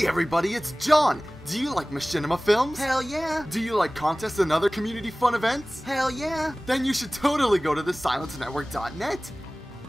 Hey everybody, it's John! Do you like machinima films? Hell yeah! Do you like contests and other community fun events? Hell yeah! Then you should totally go to thesilencenetwork.net.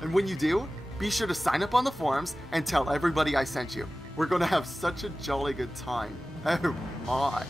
And when you do, be sure to sign up on the forums and tell everybody I sent you. We're gonna have such a jolly good time. Oh my.